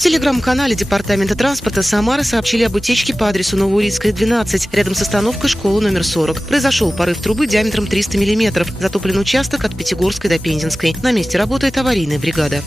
телеграм-канале Департамента транспорта Самары сообщили об утечке по адресу Новоурицкая, 12, рядом с остановкой школы номер 40. Произошел порыв трубы диаметром 300 мм. Затоплен участок от Пятигорской до Пензенской. На месте работает аварийная бригада.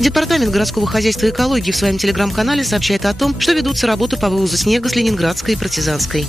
Департамент городского хозяйства и экологии в своем телеграм-канале сообщает о том, что ведутся работы по вывозу снега с Ленинградской и Партизанской.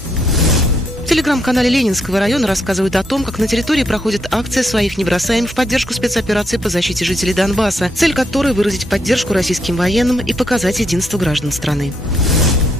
Телеграм-канале Ленинского района рассказывают о том, как на территории проходит акция «Своих не бросаем» в поддержку спецоперации по защите жителей Донбасса, цель которой выразить поддержку российским военным и показать единство граждан страны.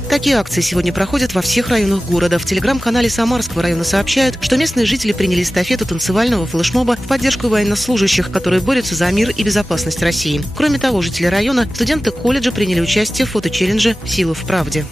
Такие акции сегодня проходят во всех районах города. В телеграм-канале Самарского района сообщают, что местные жители приняли эстафету танцевального флешмоба в поддержку военнослужащих, которые борются за мир и безопасность России. Кроме того, жители района, студенты колледжа приняли участие в фоточеллендже «Сила в правде».